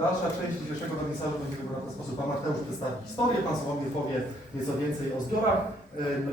Dalsza część dzisiejszego webinaru będzie wyglądała w ten sposób. Pan Mateusz przedstawi historię, Pan Sławomir powie nieco więcej o zbiorach.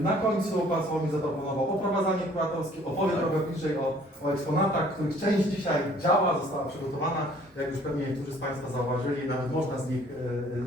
Na końcu Pan Sławomir zaproponował oprowadzanie kuratorskie, opowie trochę bliżej o, o eksponatach, których część dzisiaj działa, została przygotowana. Jak już pewnie niektórzy z Państwa zauważyli, nawet można z nich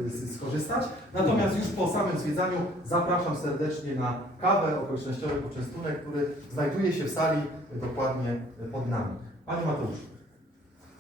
yy, z- skorzystać. Natomiast już po samym zwiedzaniu zapraszam serdecznie na kawę, okolicznościowy poczęstunek, który znajduje się w sali dokładnie pod nami. Panie Mateuszu.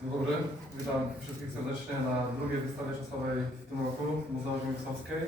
Dzień dobry, witam wszystkich serdecznie na drugiej wystawie czasowej w tym roku w Muzeum Ziemi Wsowskiej.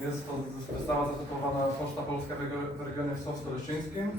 Jest to wystawa zatytułowana Poczta Polska w regio- w regionie wsowsko-leszczyńskim.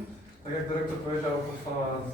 Tak jak dyrektor powiedział, powstała z,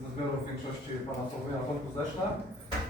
ze zbiorów większości pana Sławomira Tomku z Leszna.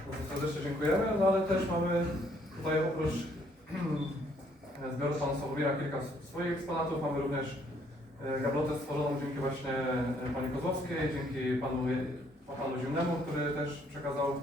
Bardzo serdecznie dziękujemy, no ale też mamy tutaj oprócz zbioru pana Sławomira kilka swoich eksponatów. Mamy również e, gablotę stworzoną dzięki właśnie e, pani Kozłowskiej, dzięki panu panu Zimnemu, który też przekazał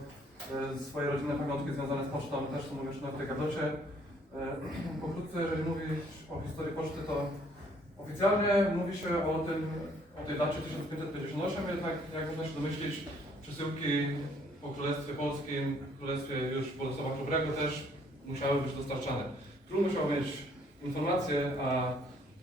e, swoje rodzinne pamiątki związane z pocztą, też są umieszczone w tej gablocie. E, Pokrótce, jeżeli mówić o historii poczty, to oficjalnie mówi się o tym, o tej dacie 1558, jednak jak można się domyślić, przesyłki po Królestwie Polskim, Królestwie już Bolesława Chrobrego też musiały być dostarczane. Król musiał mieć informacje, a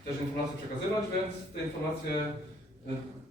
też informacje przekazywać, więc te informacje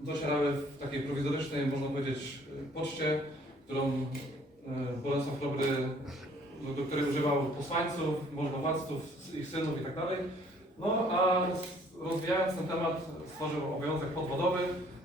docierały w takiej prowizorycznej, można powiedzieć, poczcie, którą e, Bolesław Chrobry, do, do której używał posłańców, możnowładców, ich synów i tak dalej. No a rozwijając ten temat stworzył obowiązek podwodowy.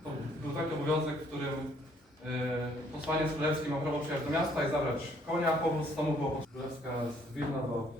To był taki obowiązek, w którym e, posłaniec królewski miał prawo przyjechać do miasta i zabrać konia, powóz, to mu było królewska z Wilna do,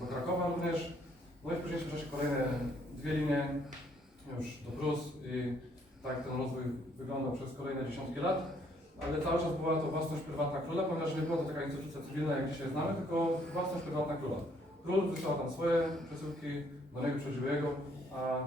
do Krakowa również. No i w późniejszym czasie kolejne dwie linie już do Prus i tak ten rozwój wyglądał przez kolejne dziesiątki lat, ale cały czas była to własność prywatna króla, ponieważ nie była to taka instytucja cywilna, jak dzisiaj znamy, tylko własność prywatna króla. Król wysyłał tam swoje przesyłki, do niego przychodziły jego, a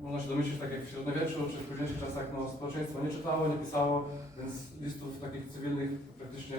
można się domyślić, tak jak w średniowieczu czy w późniejszych czasach, no, społeczeństwo nie czytało, nie pisało, więc listów takich cywilnych, praktycznie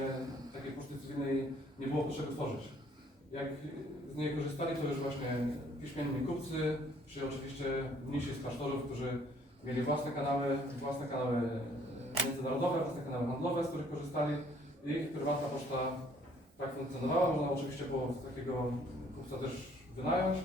takiej poczty cywilnej nie było potrzeby tworzyć. Jak z niej korzystali, to już właśnie piśmienni kupcy, czy oczywiście mnisi z klasztorów, którzy mieli własne kanały, własne kanały e, międzynarodowe, własne kanały handlowe, z których korzystali i prywatna poczta tak funkcjonowała. Można oczywiście było takiego kupca też wynająć,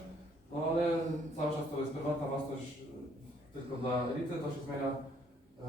no ale cały czas to jest prywatna własność e, tylko dla elity, to się zmienia e,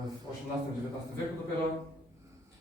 w XVIII-XIX wieku dopiero,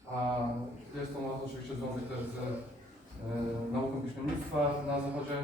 a jest to ma oczywiście związek też z nauką piśmiennictwa na zachodzie,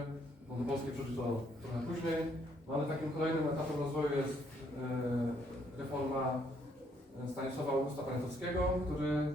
no do Polski przyjdzie to trochę później, no ale takim kolejnym etapem rozwoju jest reforma e, Stanisława Augusta Poniatowskiego, który, e,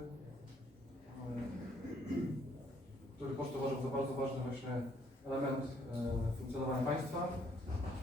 który pocztę uważał za bardzo ważny właśnie element e, funkcjonowania państwa,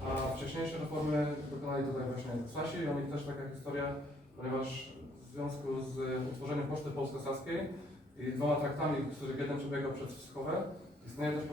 a wcześniejsze reformy wykonali tutaj właśnie Sasi, oni też taka historia, ponieważ w związku z utworzeniem Poczty Polsko-Saskiej i dwoma traktami, z których jeden przebiegał przez Wschowę, istnieje też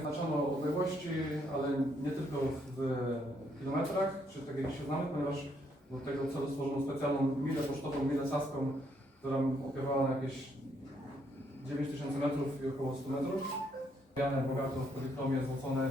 znaczono odległości, ale nie tylko w kilometrach, czy tak jak się znamy, ponieważ do tego celu stworzono specjalną milę pocztową, milę saską, która opiewała na jakieś 9000 metrów i około 100 metrów. Wiane bogato w polichromie, złocone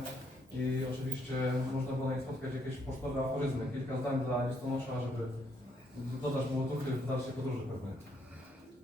i oczywiście można było na nich spotkać jakieś pocztowe aforyzmy, kilka zdań dla listonosza, żeby dodać mu otuchy w dalszej podróży pewnej.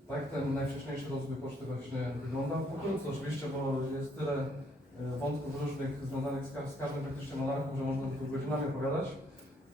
Tak ten najwcześniejszy rozwój poczty właśnie wyglądał. Pokrótce oczywiście, bo jest tyle e, wątków różnych związanych z, ka- z każdym praktycznie monarchą, że można tu godzinami opowiadać.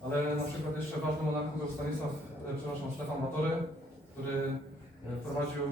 Ale na przykład jeszcze ważnym monarchą był Stanisław, e, przepraszam, Stefan Matory, który e, wprowadził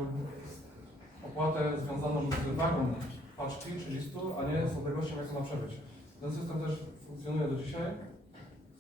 opłatę związaną z wagą paczki czy listu, a nie z odległością, jak to ma przebyć. Ten system też funkcjonuje do dzisiaj.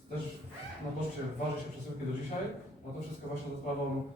Też na poczcie waży się przesyłki do dzisiaj. No to wszystko właśnie za sprawą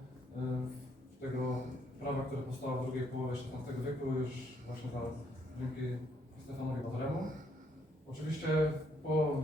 tego prawa, które powstało w drugiej połowie XVI wieku, już właśnie za, dzięki Stefanowi Batoremu. Oczywiście po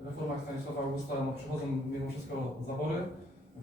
reformach Stanisława Augusta no, przychodzą mimo wszystko zabory.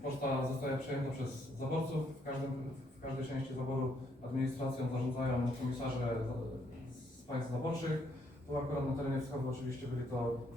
Poczta zostaje przejęta przez zaborców. W, każdym, w każdej części zaboru administracją zarządzają komisarze z państw zaborczych. Tu akurat na terenie wschodu oczywiście byli to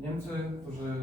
Niemcy, którzy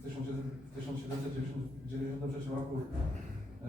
w 1793 roku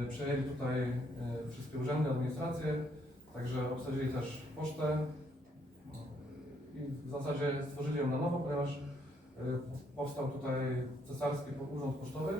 przejęli tutaj e, wszystkie urzędy, administrację, także obsadzili też pocztę. I w zasadzie stworzyli ją na nowo, ponieważ e, powstał tutaj cesarski urząd pocztowy,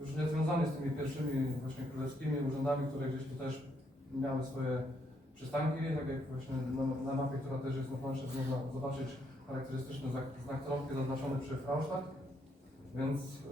już nie związany z tymi pierwszymi właśnie królewskimi urzędami, które gdzieś tu też miały swoje przystanki, tak jak właśnie na, na mapie, która też jest na planszy, można zobaczyć charakterystyczny znak, znak trąbki zaznaczony przy Fraustadt, więc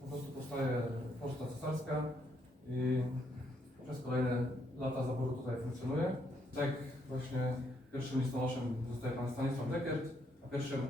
po prostu powstaje poczta cesarska i przez kolejne lata zaboru tutaj funkcjonuje. Tak właśnie pierwszym listonoszem zostaje pan Stanisław Dekert, a pierwszym,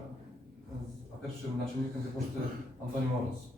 a pierwszym naczelnikiem tej poczty Antoni Moros.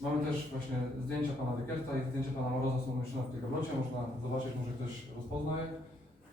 Mamy też właśnie zdjęcia pana Dekerta i zdjęcia pana Moroza są umieszczone w tej gablocie, można zobaczyć, może ktoś rozpoznaje,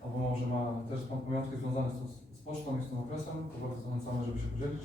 albo może ma też pan pamiątki związane z, z pocztą i z tym okresem, to bardzo zachęcamy, żeby się podzielić.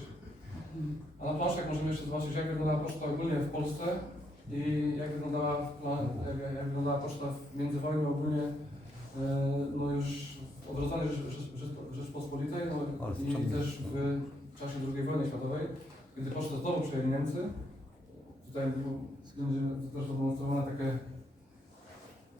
A na planszach możemy jeszcze zobaczyć, jak wyglądała poczta ogólnie w Polsce i jak wyglądała, jak, jak wyglądała poczta w międzywojniu ogólnie, e, no już w odrodzonej Rzecz, Rzecz, Rzecz, Rzeczpospolitej, no i też w czasie II wojny światowej, kiedy pocztę znowu przejęli Niemcy. Tutaj będzie też zademonstrowana taka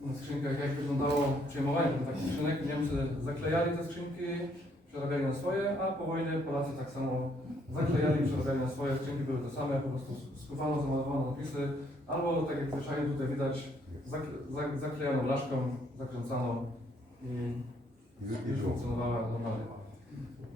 na skrzynkach, jak wyglądało przejmowanie takich skrzynek. Niemcy zaklejali te skrzynki, przerabiali na swoje, a po wojnie Polacy tak samo zaklejali, przerabiali na swoje. Skrzynki były te same, po prostu skuwano, zamalowano napisy, albo tak jak zwyczajnie tutaj widać, zakle- zak- zaklejano blaszką, zakręcano i już funkcjonowała normalnie.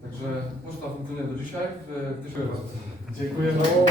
Także poczta funkcjonuje do dzisiaj w, w tysiącu. Dziękuję bardzo.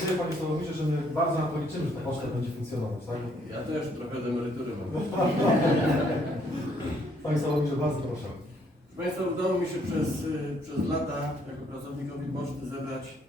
Ciebie Panie Sławomirze, że my bardzo na to liczymy, że ta poczta będzie funkcjonować, tak? Ja też trochę z emerytury mam. Panie Sławomirze, bardzo proszę. Proszę Państwa, udało mi się przez, y, przez lata jako pracownikowi poczty zebrać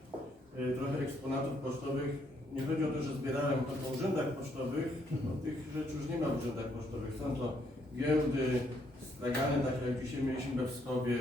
y, trochę eksponatów pocztowych. Nie chodzi o to, że zbierałem to po urzędach pocztowych, bo tych rzeczy już nie ma w urzędach pocztowych. Są to giełdy, stragany, tak jak dzisiaj mieliśmy we Wschowie,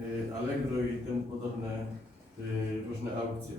y, Allegro i temu podobne różne aukcje.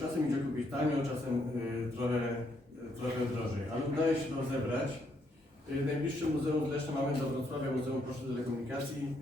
Czasem idzie kupić tanio, czasem trochę, trochę drożej, ale udaje się to zebrać. Y, Najbliższe muzeum zresztą mamy do Wrocławia, Muzeum Poczty Telekomunikacji.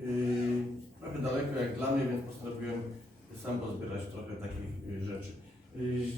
Trochę daleko jak dla mnie, więc postanowiłem sam pozbierać trochę takich y, rzeczy.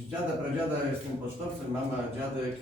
Dziada, pradziada jestem pocztowcem, mama, dziadek,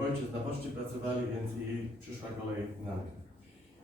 ojciec na poczcie pracowali, więc i przyszła kolej na mnie.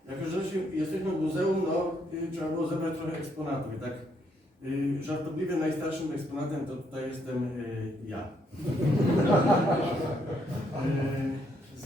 Jak już żeśmy- jesteśmy w muzeum, no trzeba było zebrać trochę eksponatów i tak żartobliwie najstarszym eksponatem to tutaj jestem ja.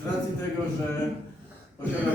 Z racji tego, że posiadam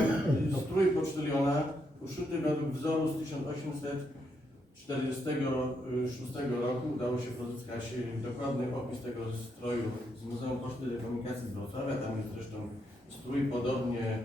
strój pocztyliona uszyty według wzoru z 1846 roku. Udało się pozyskać y, dokładny opis tego stroju z Muzeum Poczty i Telekomunikacji z Wrocławia. Tam jest zresztą strój podobnie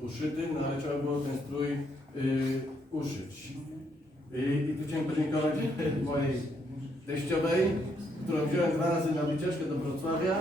uszyty, no ale trzeba było ten strój y, uszyć. Y, I tu chciałem podziękować mojej teściowej, którą wziąłem dwa razy na wycieczkę do Wrocławia.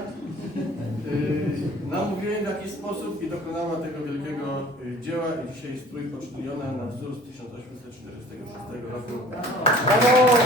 Yy, namówiłem w jakiś sposób i dokonała tego wielkiego yy, dzieła i dzisiaj strój pocztyliona na wzór z 1846 roku. Brawo!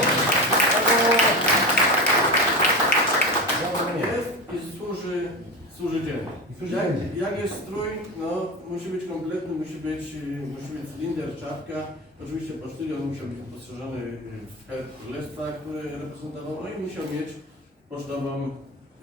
Jest i służy, służy dziennie. Jak, jak jest strój, no musi być kompletny, musi być, yy, musi być cylinder, czapka. Oczywiście pocztylion musiał być wyposażony yy, w herb królestwa, który reprezentował, no i musiał mieć pocztową,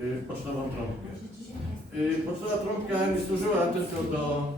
yy, pocztową trąbkę. Y, Pocztowa trąbka nie służyła tylko do,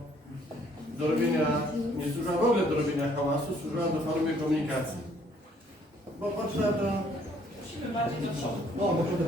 do robienia, nie służyła w ogóle do robienia hałasu, służyła do formy komunikacji. Bo poczta to... Musimy bardziej do przodu. No, do przodu,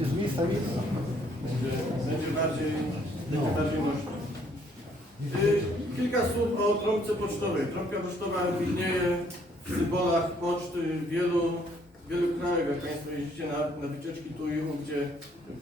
Jest miejsca. Będzie, bardziej, bardziej nośna. Y, Kilka słów o trąbce pocztowej. Trąbka pocztowa widnieje w symbolach poczty w wielu, wielu krajach. Jak Państwo jeździcie na, na wycieczki tu i gdzie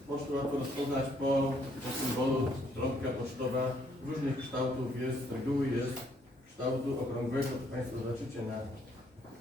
pocztę łatwo rozpoznać po, po symbolu. Trąbka pocztowa różnych kształtów jest, z reguły jest kształtu okrągłego, to Państwo zobaczycie na,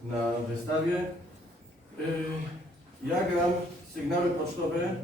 na wystawie. Y, Ja gram sygnały pocztowe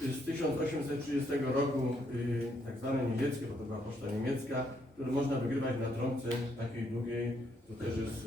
z 1830 roku, y, tak zwane niemieckie, bo to była poczta niemiecka, które można wygrywać na trąbce takiej długiej. Tu też jest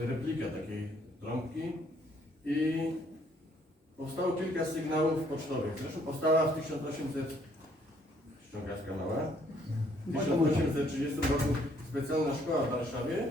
y, replika takiej trąbki. I powstało kilka sygnałów pocztowych. Zresztą powstała w 1800, ściągaska mała, w 1830 roku specjalna szkoła w Warszawie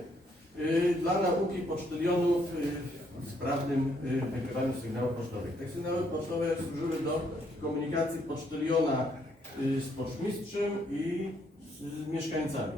dla nauki pocztylionów y, w sprawnym y, wygrywaniu sygnałów pocztowych. Te sygnały pocztowe służyły do komunikacji pocztyliona y, z pocztmistrzem i z, mieszkańcami.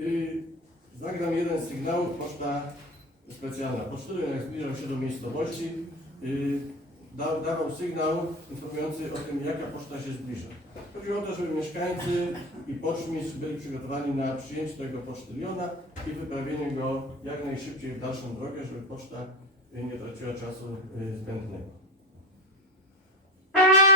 Y, Zagram jeden z sygnałów, poczta specjalna. Pocztownik jak zbliżał się do miejscowości, y, da, dawał sygnał informujący o tym, jaka poczta się zbliża. Chodziło o to, żeby mieszkańcy i pocztmistrz byli przygotowani na przyjęcie tego pocztyliona i wyprawienie go jak najszybciej w dalszą drogę, żeby poczta nie traciła czasu y, zbędnego.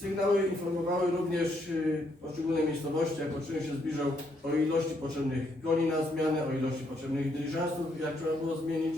Sygnały informowały również y, poszczególne miejscowości, jak poczynek się zbliżał, o ilości potrzebnych koni na zmianę, o ilości potrzebnych dyliżansów, jak trzeba było zmienić.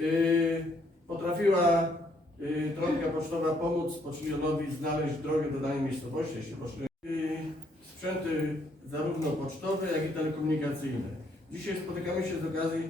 Y, Potrafiła y, trąbka pocztowa pomóc poczynionowi znaleźć drogę do danej miejscowości, jeśli pocztowy. Sprzęty zarówno pocztowe, jak i telekomunikacyjne. Dzisiaj spotykamy się z okazji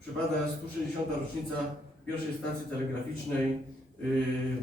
przypada 160. rocznica pierwszej stacji telegraficznej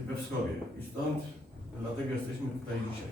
we Wschowie i stąd dlatego jesteśmy tutaj dzisiaj.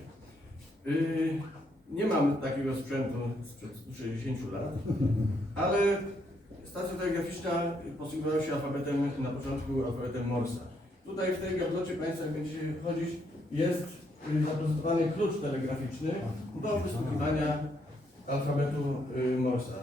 Yy, Nie mam takiego sprzętu sprzed 160 lat, ale stacja telegraficzna posługiwała się alfabetem, na początku alfabetem Morsa. Tutaj w tej gablocie Państwo jak będziecie chodzić jest zaprezentowany klucz telegraficzny do wysłuchiwania alfabetu yy, Morsa.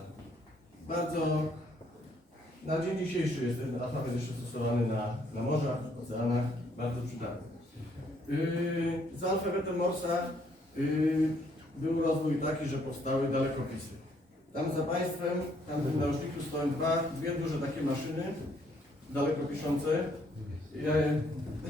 Bardzo na dzień dzisiejszy jest ten alfabet jeszcze stosowany na, na morzach, oceanach, bardzo przydatny. Yy, za alfabetem Morsa yy, był rozwój taki, że powstały dalekopisy. Tam za państwem, tam w narożniku stoją dwa, dwie duże takie maszyny dalekopiszące, e,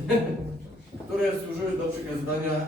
które służyły do przekazywania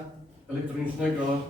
elektronicznego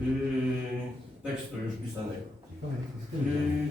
yy, tekstu już pisanego. Yy,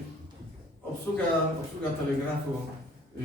obsługa, obsługa telegrafu yy,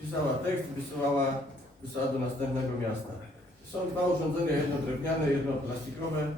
pisała tekst, wysyłała, wysyłała do następnego miasta. Są dwa urządzenia, jedno drewniane, jedno plastikowe.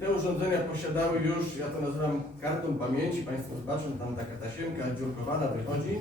Te urządzenia posiadały już, ja to nazywam kartą pamięci, Państwo zobaczą, tam taka tasiemka dziurkowana wychodzi.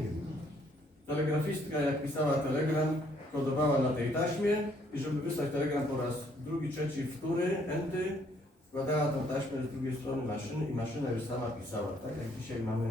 Telegrafistka, jak pisała telegram, kodowała na tej taśmie i żeby wysłać telegram po raz drugi, trzeci, wtóry, enty, wkładała tą taśmę z drugiej strony maszyny i maszyna już sama pisała, tak jak dzisiaj mamy,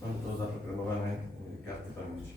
mamy to zaprogramowane y, karty pamięci.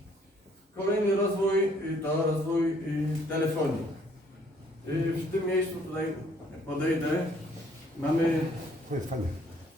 Kolejny rozwój y, to rozwój y, telefonii. Y, W tym miejscu tutaj podejdę, mamy,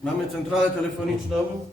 mamy centralę telefoniczną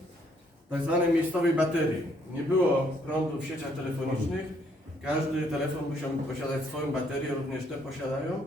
tak zwanej miejscowej baterii. Nie było prądu w sieciach telefonicznych, każdy telefon musiał posiadać swoją baterię, również te posiadają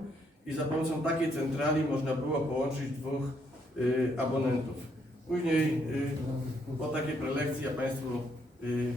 i za pomocą takiej centrali można było połączyć dwóch y, abonentów. Później y, po takiej prelekcji ja Państwu y,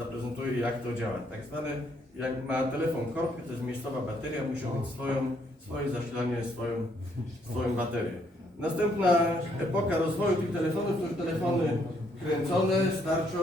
zaprezentuję jak to działa. Tak zwane, jak ma telefon korbkę, to jest miejscowa bateria, musi mieć swoją, swoje zasilanie, swoją, swoją baterię. Następna epoka rozwoju tych telefonów to już telefony kręcone, starczą.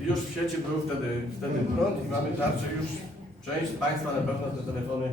Już w sieci był wtedy, wtedy prąd i mamy tarczę już. Część z Państwa na pewno te telefony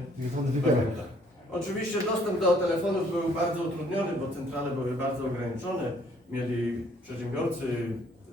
pamięta. Oczywiście dostęp do telefonów był bardzo utrudniony, bo centrale były bardzo ograniczone. Mieli przedsiębiorcy,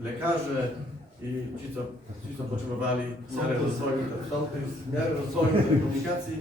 lekarze i ci, co, ci, co potrzebowali w miarę rozwoju, sołtys, w miarę rozwoju telekomunikacji,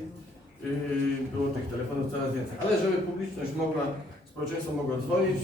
yy, było tych telefonów coraz więcej. Ale żeby publiczność mogła, społeczeństwo mogło dzwonić,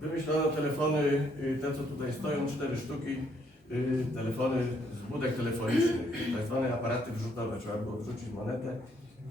wymyślono telefony, yy, te co tutaj stoją, cztery sztuki, yy, telefony z budek telefonicznych, tak zwane aparaty wrzutowe, trzeba było wrzucić monetę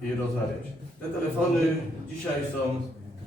i rozmawiać. Te telefony dzisiaj są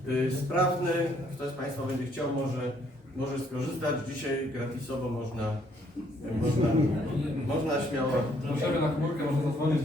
y, sprawne. Ktoś z Państwa będzie chciał, może, może skorzystać. Dzisiaj gratisowo można, można, można śmiało, Możemy na komórkę, można zadzwonić.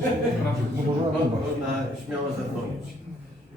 można śmiało zadzwonić.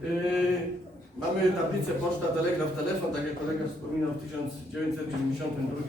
Y, mamy tablicę poczta, telegraf, telefon. Tak jak kolega wspominał, w 1992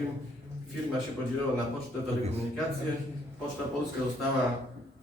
firma się podzieliła na pocztę, telekomunikację. Poczta Polska została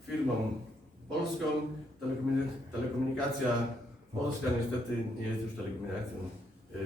firmą polską. Telekomunik- Telekomunikacja polska niestety nie jest już telekomunikacją yy,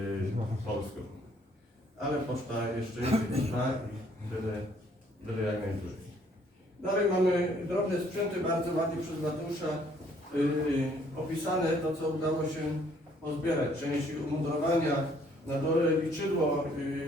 polską. Ale poczta jeszcze jest trwa i byle, byle jak najdłużej. Dalej mamy drobne sprzęty, bardzo ładnie przez Mateusza yy, opisane, to co udało się pozbierać. Część umundurowania, na dole liczydło, yy,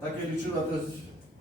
takie liczydła to jest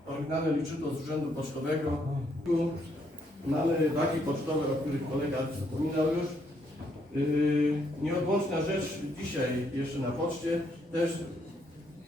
oryginalne liczydło z urzędu pocztowego. Tu Mamy daki pocztowe, o których kolega wspominał już. Yy, Nieodłączna rzecz dzisiaj jeszcze na poczcie, też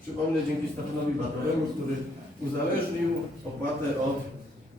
przypomnę dzięki Stefanowi Batoremu, który uzależnił opłatę od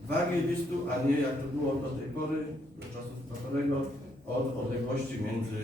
wagi listu, a nie jak to było do tej pory, do czasu Batorego, od odległości między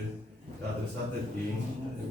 adresatem i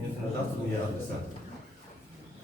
między nadawcą i adresatem.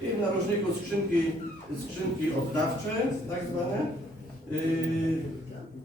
I w narożniku skrzynki, skrzynki oddawcze, tak zwane. Yy,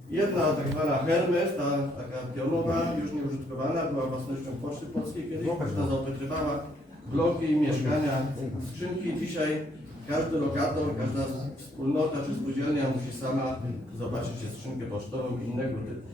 Jedna tak zwana Hermes, ta taka pionowa, już nieużytkowana, była własnością Poczty Polskiej kiedyś, która zaopatrywała bloki, mieszkania, skrzynki. Dzisiaj każdy lokator, każda wspólnota czy spółdzielnia musi sama zobaczyć skrzynkę pocztową innego typu.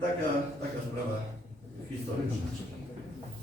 Taka, taka sprawa historyczna.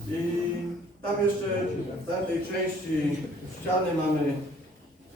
I tam jeszcze w tamtej części ściany mamy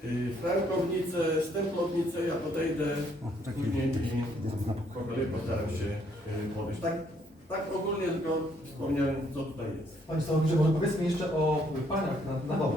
y, frankownicę, stęplownicę, ja podejdę później i po kolei postaram się y, podejść. Tak, tak ogólnie tylko wspomniałem, co tutaj jest. Panie Sławomierze, może powiedzmy jeszcze o paniach na, na dole.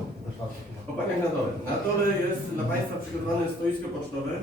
O paniach na dole. Na dole jest dla Państwa przygotowane stoisko pocztowe,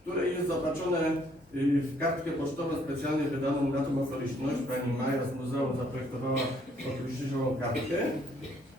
które jest zaopatrzone y, w kartkę pocztową specjalnie wydaną na tą okoliczność. Pani Maja z muzeum zaprojektowała okolicznościową kartkę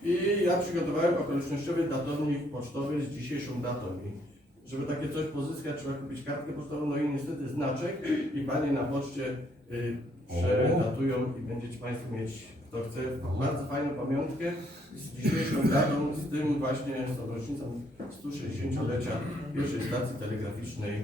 i ja przygotowałem okolicznościowy datownik pocztowy z dzisiejszą datą. I żeby takie coś pozyskać, trzeba kupić kartkę pocztową, no i niestety znaczek i Panie na poczcie y, przedatują i będziecie Państwo mieć, kto chce, bardzo fajną pamiątkę z dzisiejszą datą, z tym właśnie z rocznicą 160-lecia pierwszej stacji telegraficznej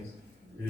yy,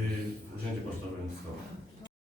w Urzędzie Pocztowym w.